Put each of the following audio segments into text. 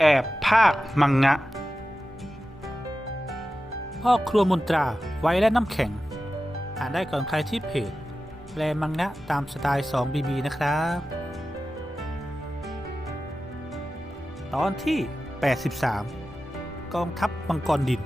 แอบภาคมังงะ พ่อครัวมนตราไว้และน้ำแข็ง อ่านได้ก่อนใครที่เพจแปลมังงะตามสไตล์ 2BB นะครับ ตอนที่ 83 กองทัพมังกรดิน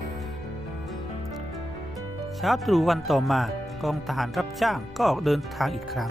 เช้าตรู่วันต่อมากองทหารรับจ้างก็ออกเดินทางอีกครั้ง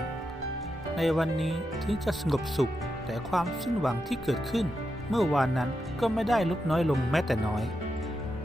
ในวันนี้ถึงจะสงบสุขแต่ความสิ้นหวังที่เกิดขึ้น เมื่อวานนั้นก็ไม่ได้ลดน้อยลงแม้แต่น้อย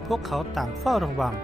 พวกเขาต่างเฝ้าระวัง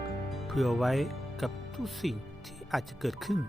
เผื่อไว้กับทุกสิ่งที่อาจจะเกิดขึ้น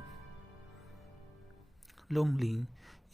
ลงหลิง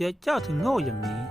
ยายเจ้าถึงโง่อย่างนี้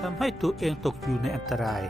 ทำให้ตัวเองตกอยู่ในอันตราย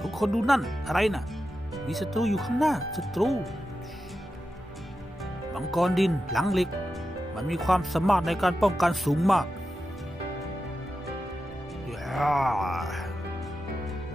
ทุกคนดูนั่นอะไรน่ะ มีศัตรูอยู่ข้างหน้าศัตรูมังกรดินหลังเหล็ก มันมีความสามารถในการป้องกันสูงมาก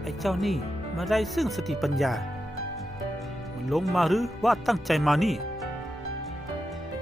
ไอ้เจ้านี่มาได้ซึ่งสติปัญญา มันลงมาหรือว่าตั้งใจมานี่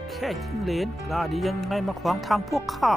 แค่จิ้งเหลนกล้าดียังไงมาขวางทางพวกข้า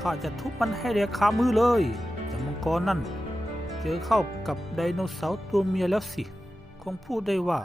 ข้าจะทุบมันให้เรียคามือเลยจากมังกรนั่น เจอเข้ากับไดโนเสาร์ตัวเมียแล้วสิ คงพูดได้ว่า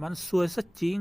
มันสวยซะจริง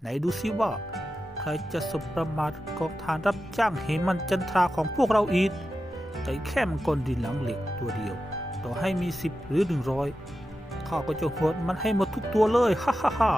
ไหนดูสิว่า ใครจะสบประมาทกองทารรับจ้างเหมันจันทราของพวกเราอีก แต่แค่มังกรดินหลังเหล็กตัวเดียว ต่อให้มีสิบหรือหนึ่งร้อยข้าก็จะหดมันให้หมดทุกตัวเลยฮ่าฮ่าฮ่า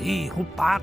ฮีหุบปาก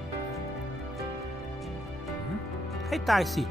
ให้ตายสิ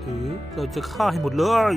เออเราจะฆ่าให้หมดเลย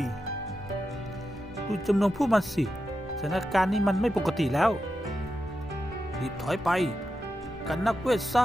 ดูจำนวนผู้มันสิสถานการณ์นี้มันไม่ปกติแล้วรีบถอยไป กันนักเวทซะ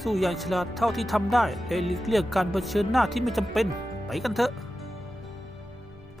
สู้อย่างฉลาดเท่าที่ทำได้และหลีกเลี่ยงการเผชิญหน้าที่ไม่จำเป็น ไปกันเถอะ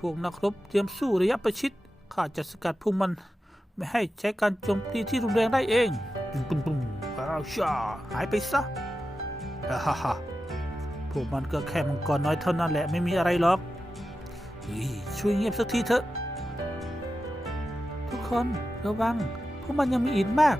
พวกนักรบเตรียมสู้ระยะประชิดข้าจะสกัดพวกมัน ไม่ให้ใช้การโจมตีที่รุนแรงได้เองปุ้มปุ้มปุ้มอาชาหายไปซะฮ่าฮ่าฮ่าพวกมันก็แค่มังกรน้อยเท่านั้นแหละไม่มีอะไรหรอกเฮ้ยช่วยเงียบสักทีเถอะ ทุกคนระวัง พวกมันยังมีอีกมาก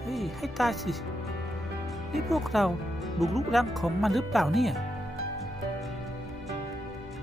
เฮ้ยให้ตายสิ นี่พวกเราบุกรุกรังของมันหรือเปล่าเนี่ย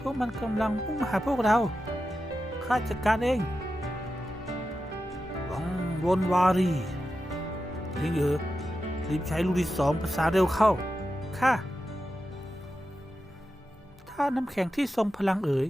วกมันกำลังพุ่งมหาพวกเราข้าจัดการเองวังวนวารีลิงเออรีบใช้ลูกที่สองภาษาเร็วเข้าค่ะถ้าน้ำแข็งที่ทรงพลังเอ๋ย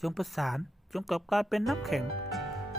จงประสานจงกลับกลายเป็นน้ำแข็ง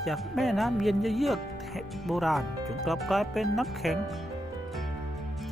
จากแม่น้ำเย็นเยือกแห่งโบราณจงกลับกลายเป็นน้ำแข็ง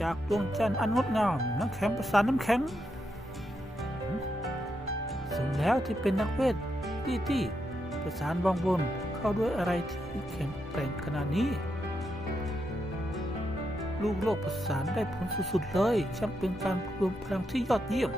จากดวงจันทร์อันงดงามน้ำแข็งประสานน้ำแข็ง สมแล้วที่เป็นนักเวทตี้ตี้ประสานวางบนเข้าด้วยอะไรที่แข็งแกร่งขนาดนี้ ลูกโลกประสานได้ผลสุดๆเลยช่างเป็นการรวมพลังที่ยอดเยี่ยม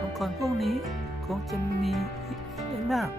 องค์กรพวกนี้คงจะมีได้มาก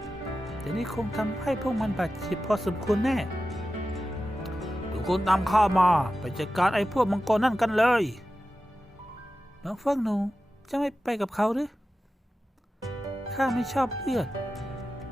แต่นี่คงทำให้พวกมันบาดเจ็บพอสมควรแน่ทุกคนตามข้ามาไปจัดการไอ้พวกมังกรนั่นกันเลย น้องเฟื่องหนูจะไม่ไปกับเขาหรือ ข้าไม่ชอบเลือด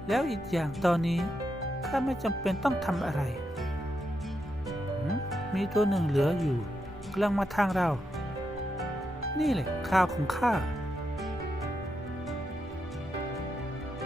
แล้วอีกอย่างตอนนี้ข้าไม่จำเป็นต้องทำอะไร มีตัวหนึ่งเหลืออยู่กำลังมาทางเรา นี่แหละข่าวของข้า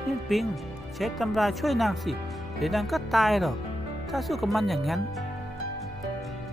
นี่ปิงใช้ตำราช่วยนางสิ เดี๋ยวนางก็ตายหรอก ถ้าสู้กับมันอย่างนั้น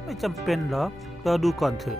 ไม่จำเป็นหรอกรอดูก่อนเถอะ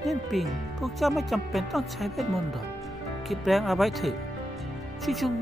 เล่นปิงพวกเจ้าไม่จำเป็นต้องใช้เวทมนต์หรอก เก็บแรงเอาไว้เถอะชิชุง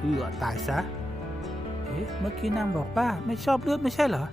เอือตายซะ เอ๊ะ เมื่อกี้นางบอกว่าไม่ชอบเลือดไม่ใช่เหรอ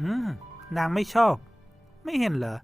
อืม นางไม่ชอบ ไม่เห็นเหรอ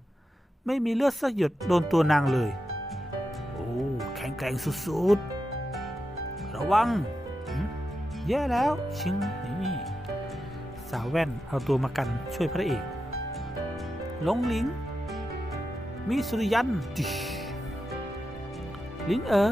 ไม่มีเลือดสักหยดโดนตัวนางเลย โอ้ แข็งแกร่งสุดๆ ระวังแย่แล้ว ชิงนี่ สาวแว่นเอาตัวมากันช่วยพระเอก ลงลิง มีสุริยันดิ ลิงเออ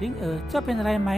ลิงเออเจ้าเป็นอะไรไหม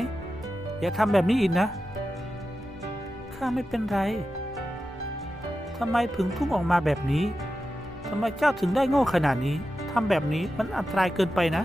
อย่าทำแบบนี้อีกนะ ข้าไม่เป็นไรทำไมผึ่งพุ่งออกมาแบบนี้ทำไมเจ้าถึงได้โง่ขนาดนี้ทำแบบนี้มันอันตรายเกินไปนะ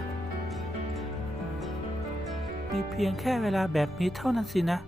มีเพียงแค่เวลาแบบนี้เท่านั้นสินะ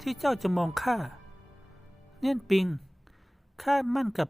ที่เจ้าจะมองข้า เน่ยนปิง ข้ามั่นกับ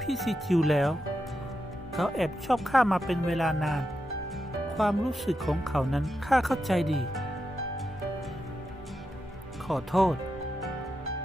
พี่ซีจิวแล้ว เขาแอบชอบข้ามาเป็นเวลานาน ความรู้สึกของเขานั้นข้าเข้าใจดี ขอโทษ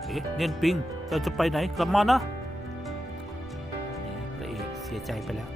เอ๊ะเนียนปิงเจ้าจะไปไหนกลับมานะนี่พระเอกเสียใจไปแล้ว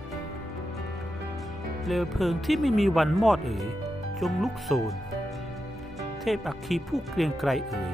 เปลวเพลิงที่ไม่มีวันมอดเอ๋ยจงลุกโชนเทพอัคคีผู้เกรียงไกรเอ๋ย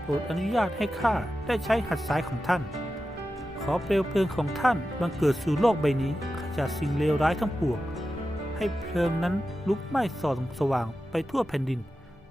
โปรดอนุญาตให้ข้าได้ใช้หัดซ้ายของท่าน ขอเปลวเพลิงของท่านบังเกิดสู่โลกใบนี้ขจัดสิ่งเลวร้ายทั้งปวง ให้เพลิงนั้นลุกไหม้ส่องสว่างไปทั่วแผ่นดิน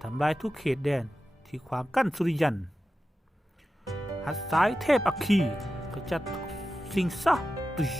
ทำลายทุกเขตแดนที่ขวางกั้นสุริยัน หัดสายเทพอัคคีขจัดสิ่งซะตุช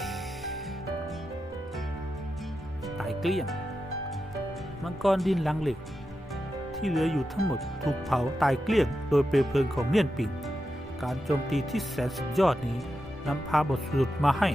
ตายเกลี้ยง มังกรดินลังเหล็ก ที่เหลืออยู่ทั้งหมดถูกเผาตายเกลี้ยงโดยเปลวเพลิงของเนียนปิงการโจมตีที่แสนสุดยอดนี้นำพาบทสรุปมาให้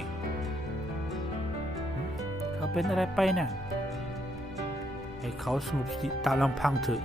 เป็นอะไรไปเนี่ยให้เขาสงบสติตามลำพังเถอะ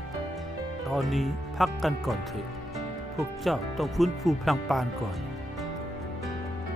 ตอนนี้พักกันก่อนเถอะ พวกเจ้าต้องฟื้นฟูพลังปานก่อน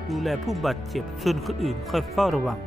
ดูแลผู้บาดเจ็บส่วนคนอื่นค่อยเฝ้าระวัง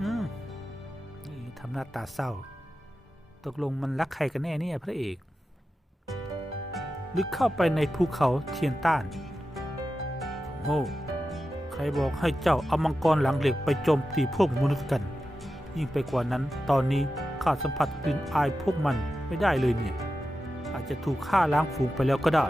อืมนี่ทำหน้าตาเศร้า ตกลงมันรักใครกันแน่เนี่ยพระเอก ลึกเข้าไปในภูเขาเทียนต้าน โอ้ใครบอกให้เจ้าเอามังกรหลังเหล็กไปโจมตีพวกมนุษย์กัน ยิ่งไปกว่านั้น ตอนนี้ข้าสัมผัสกลิ่นอายพวกมันไม่ได้เลยเนี่ย อาจจะถูกฆ่าล้างฝูงไปแล้วก็ได้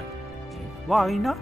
ว่าไงนะ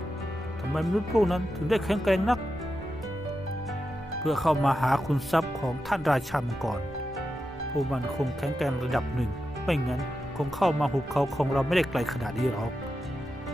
ทำไมมนุษย์พวกนั้นถึงได้แข็งแกร่งนัก เพื่อเข้ามาหาคุณทรัพย์ของท่านราชามังกรพวกมันคงแข็งแกร่งระดับหนึ่ง ไม่งั้นคงเข้ามาหุบเขาของเราไม่ได้ไกลขนาดนี้หรอก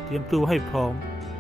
เตรียมตัวให้พร้อม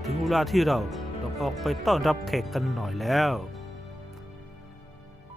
ถึงเวลาที่เราต้องออกไปต้อนรับแขกกันหน่อยแล้ว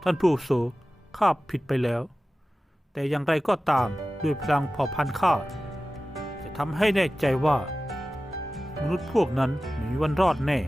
ท่านผู้โส ข้าผิดไปแล้ว แต่อย่างไรก็ตามด้วยพลังเผ่าพันข้าจะทำให้แน่ใจว่า มนุษย์พวกนั้นม่มีวันรอดแน่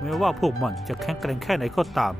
แม้ว่าพวกมันจะแข็งแกร่งแค่ไหนก็ตาม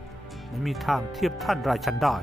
ไม่มีทางเทียบท่านราชันได้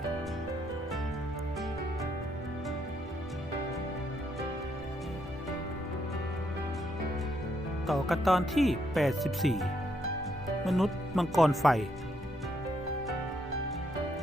ต่อกันตอนที่ 84 มนุษย์มังกรไฟ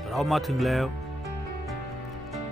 เรามาถึงแล้ว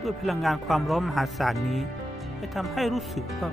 ด้วยพลังงานความร้อนมหาศาลนี้ได้ทำให้รู้สึกว่า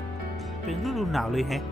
เป็นฤดูหนาวเลยแฮะ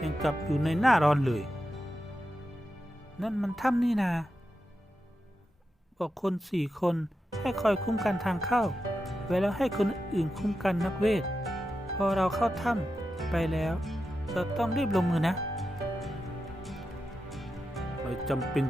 ยังกับอยู่ในหน้าร้อนเลย นั่นมันถ้ำนี่นา บอกคนสี่คนให้คอยคุ้มกันทางเข้า ไว้แล้วให้คนอื่นคุ้มกันนักเวท พอเราเข้าถ้ำไปแล้ว เราต้องรีบลงมือนะไม่จำเป็น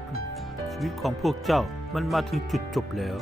ชีวิตของพวกเจ้ามันมาถึงจุดจบแล้ว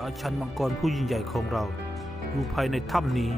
ราชันมังกรผู้ยิ่งใหญ่ของเรา อยู่ภายในถ้ำนี้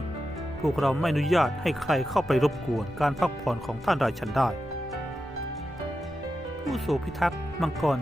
พวกเราไม่อนุญาตให้ใครเข้าไปรบกวนการพักผ่อนของท่านราชันได้ ผู้โสพิทักษ์มังกร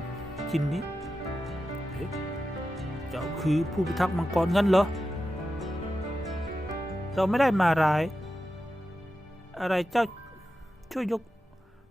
จินนี้เอ๊ะเจ้าคือผู้พิทักษ์มังกรงั้นเหรอ เราไม่ได้มาร้าย อะไรเจ้าช่วยยก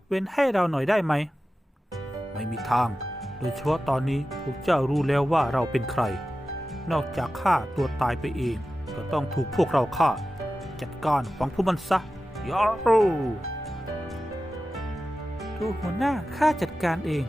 เว้นให้เราหน่อยได้ไหม ไม่มีทาง โดยเฉพาะตอนนี้พวกเจ้ารู้แล้วว่าเราเป็นใคร นอกจากฆ่าตัวตายไปเอง ก็ต้องถูกพวกเราฆ่า จัดการฝังพวกมันซะยาโรดูหัวหน้าข้าจัดการเอง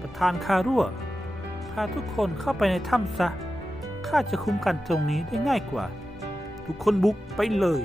ประธานคารั่ว พาทุกคนเข้าไปในถ้ำซะข้าจะคุ้มกันตรงนี้ได้ง่ายกว่า ทุกคนบุกไปเลย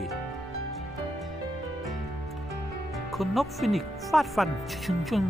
คนนกฟินิกฟาดฟันชึงชึง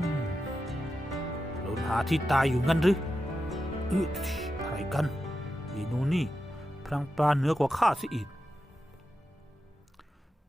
โดนหาที่ตายอยู่งั้นหรือ เอ๊ะอะไรกันอีหนูนี่พลังปราเหนือกว่าข้าสิอีก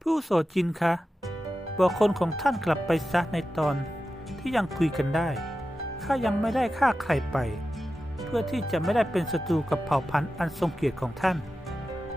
ผู้โสดจินคะบอกคนของท่านกลับไปซะในตอนที่ยังคุยกันได้ ข้ายังไม่ได้ฆ่าใครไป เพื่อที่จะไม่ได้เป็นศัตรูกับเผ่าพันธุ์อันทรงเกียรติของท่าน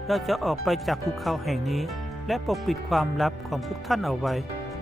เราจะออกไปจากภูเขาแห่งนี้ และปกปิดความลับของพวกท่านเอาไว้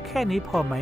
แค่นี้พอไหม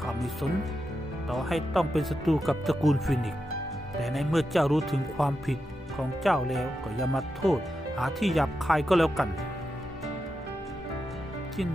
ข้าไม่สน ต่อให้ต้องเป็นศัตรูกับตระกูลฟินิก แต่ในเมื่อเจ้ารู้ถึงความผิดของเจ้าแล้วก็อย่ามาโทษ หาที่หยาบคายก็แล้วกันจิน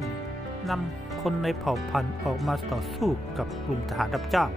นำคนในเผ่าพันธุ์ออกมาต่อสู้กับกลุ่มทหารรับจ้าง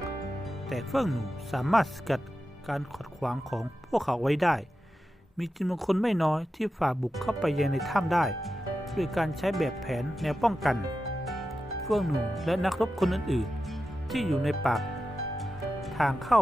แต่เฟื่องหนูสามารถสกัดการขัดขวางของพวกเขาไว้ได้ มีจำนวนคนไม่น้อยที่ฝ่าบุกเข้าไปยังในถ้ำได้ ด้วยการใช้แบบแผนแนวป้องกัน เฟื่องหนูและนักรบคนอื่นๆที่อยู่ในปากทางเข้า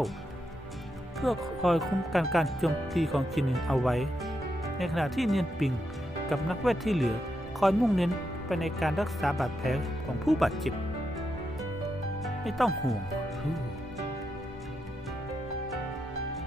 พื่อคอยคุ้มกันการโจมตีของจินนินเอาไว้ ในขณะที่เนียนปิงกับนักเวทที่เหลือคอยมุ่งเน้นไปในการรักษาบาดแผลของผู้บาดเจ็บ ไม่ต้องห่วง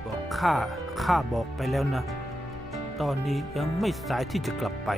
บอกข้าข้าบอกไปแล้วนะ ตอนนี้ยังไม่สายที่จะกลับไป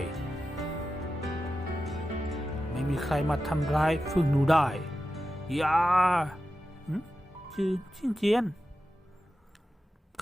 ไม่มีใครมาทำร้ายฟึ่งหนูได้ อย่าหึชื่อชิงเจียน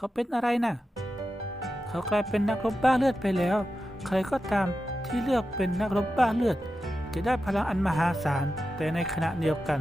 เขาเป็นอะไรน่ะ เขากลายเป็นนักรบบ้าเลือดไปแล้ว ใครก็ตามที่เลือกเป็นนักรบบ้าเลือด จะได้พลังอันมหาศาล แต่ในขณะเดียวกัน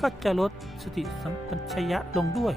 ก็จะลดสติสัมปชัญญะลงด้วย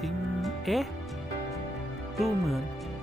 จริงเอ๊ะดูเหมือน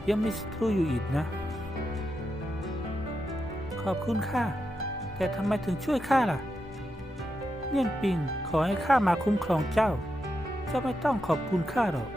ยังมีศัตรูอยู่อีกนะ ขอบคุณข้าแต่ทำไมถึงช่วยข้าล่ะ เนียนปิงขอให้ข้ามาคุ้มครองเจ้า เจ้าไม่ต้องขอบคุณข้าหรอก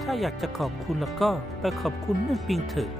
ถ้าอยากจะขอบคุณแล้วก็ไปขอบคุณนียนปิงเถอะ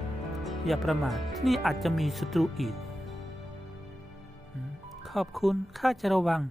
อย่าประมาทที่นี่อาจจะมีศัตรูอีก ขอบคุณข้าจะระวัง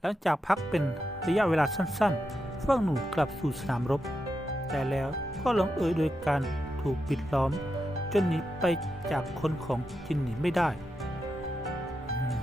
หลังจากพักเป็นระยะเวลาสั้นๆเฟื่องหนูกลับสู่สนามรบ แต่แล้วก็ลงเอยโดยการถูกปิดล้อม จนหนีไปจากคนของจินหนีไม่ได้อืม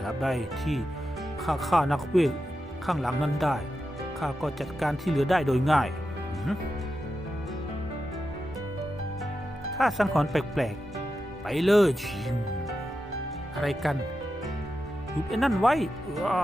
จะได้ที่ข้าฆ่านักเวท ข้างหลังนั้นได้ ข้าก็จัดการที่เหลือได้โดยง่าย ถ้าสังหรณ์แปลกๆ ไปเลยชิมอะไรกัน หยุดไอ้นั่นไว้อ้า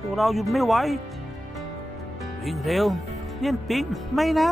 พวกเราหยุดไม่ไหว วิ่งเร็ว เนียนปิง ไม่นะ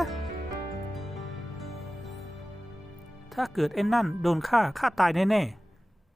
ถ้าเกิดไอ้นั่นโดนฆ่า ฆ่าตายแน่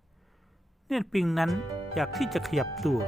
ๆ เนียนปิงนั้นอยากที่จะขยับตัว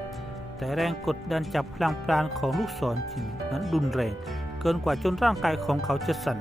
แต่แรงกดดันจากพลังปราณของลูกศรจินนั้นรุนแรง เกินกว่าจนร่างกายของเขาจะสั่น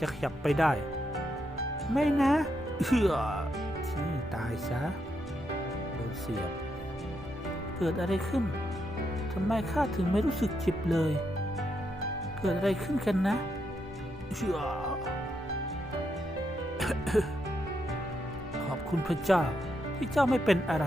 จะขยับไปได้ ไม่นะเอื้อที่ตายซะโดนเสียบ เกิดอะไรขึ้นทำไมข้าถึงไม่รู้สึกเจ็บเลย เกิดอะไรขึ้นกันนะเชื่อขอบคุณพระเจ้าที่เจ้าไม่เป็นอะไร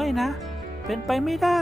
ไม่นะ เป็นไปไม่ได้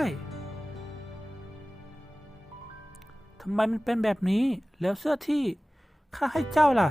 ทำไมมันเป็นแบบนี้แล้วเสื้อที่ข้าให้เจ้าล่ะ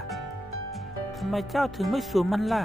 ทำไมเจ้าถึงไม่สวมมันล่ะ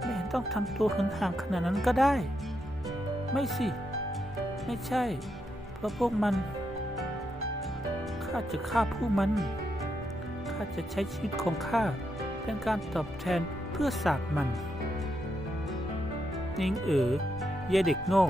ไม่เห็นต้องทำตัวหห่างขนาดนั้นก็ได้ ไม่สิ ไม่ใช่ เพราะพวกมัน ข้าจะฆ่าพวกมัน ข้าจะใช้ชีวิตของข้าเป็นการตอบแทนเพื่อสากมันนิงเอ๋อ เยเด็กโง่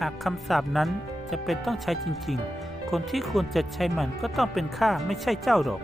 หากคำสาปนั้นจะเป็นต้องใช้จริงๆ คนที่ควรจะใช้มันก็ต้องเป็นข้าไม่ใช่เจ้าหรอก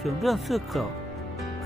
ส่วนเรื่องเสื้อเกราะ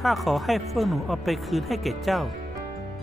ข้าขอให้เฟื่องหนูเอาไปคืนให้แก่เจ้า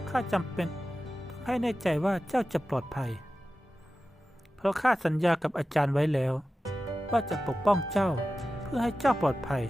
ข้าจำเป็นต้องให้แน่ใจว่าเจ้าจะปลอดภัย เพราะข้าสัญญากับอาจารย์ไว้แล้ว ว่าจะปกป้องเจ้าเพื่อให้เจ้าปลอดภัย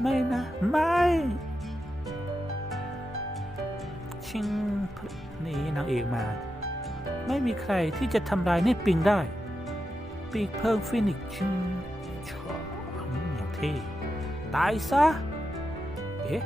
ไม่นะ ไม่ ชิงนี่นางเอกมา ไม่มีใครที่จะทำลายนี่ปิงได้ ปีกเพิ่งฟินิกชิงชออืมอย่างเท่ตายซะ เอ๊ะ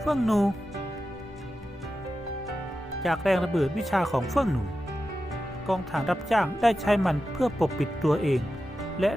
เฟื่องหนู จากแรงระเบิดวิชาของเฟื่องหนู กองฐานรับจ้างได้ใช้มันเพื่อปกปิดตัวเอง และ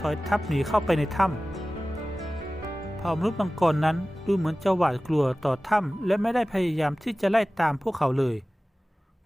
ถอยทัพหนีเข้าไปในถ้ำ ผ่ามนุษย์มังกรนั้นดูเหมือนจะหวาดกลัวต่อถ้ำและไม่ได้พยายามที่จะไล่ตามพวกเขาเลย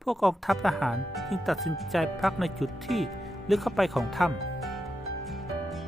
พวกกองทัพทหารจึงตัดสินใจพักในจุดที่ลึกเข้าไปของถ้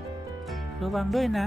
ำระวังด้วยนะ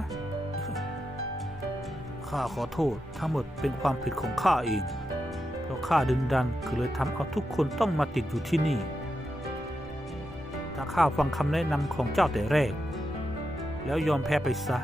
ข้าขอโทษทั้งหมดเป็นความผิดของข้าเอง เพราะข้าดึงดันก็เลยทำเอาทุกคนต้องมาติดอยู่ที่นี่ ถ้าข้าฟังคำแนะนำของเจ้าแต่แรก แล้วยอมแพ้ไปซะ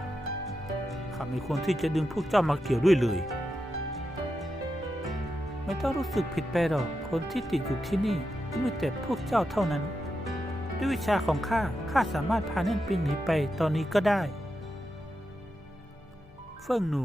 ข้าไม่ควรที่จะดึงพวกเจ้ามาเกี่ยวด้วยเลย ไม่ต้องรู้สึกผิดไปหรอก คนที่ติดอยู่ที่นี่ก็มีแต่พวกเจ้าเท่านั้น ด้วยวิชาของข้า ข้าสามารถพาเน่นปิงหนีไปตอนนี้ก็ได้ เฟิ่งหนู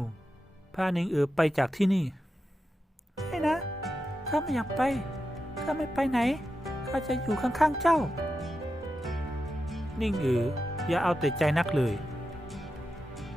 พานิงเอ๋อไปจากที่นี่ ไม่นะ ข้าไม่อยากไป ข้าไม่ไปไหน ข้าจะอยู่ข้างๆเจ้า นิ่งเอ๋ออย่าเอาแต่ใจนักเลย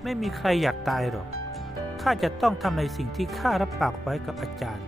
ไม่มีใครอยากตายหรอก ข้าจะต้องทำในสิ่งที่ข้ารับปากไว้กับอาจารย์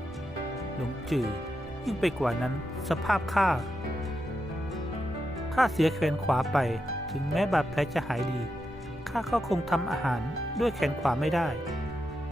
หลงจือยิ่งไปกว่านั้นสภาพข้า ข้าเสียแขนขวาไป ถึงแม้บาดแผลจะหายดี ข้าก็คงทำอาหารด้วยแขนขวาไม่ได้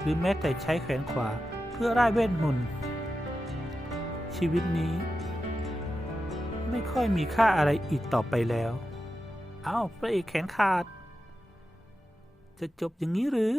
หรือแม้แต่ใช้แขนขวาเพื่อร่ายเวทมนต์ ชีวิตนี้ ไม่ค่อยมีค่าอะไรอีกต่อไปแล้ว เอ้าพระเอกแขนขาด จะจบอย่างนี้หรือ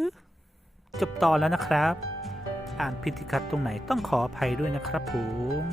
จบตอนแล้วนะครับ อ่านผิดที่ขัดตรงไหนต้องขออภัยด้วยนะครับผม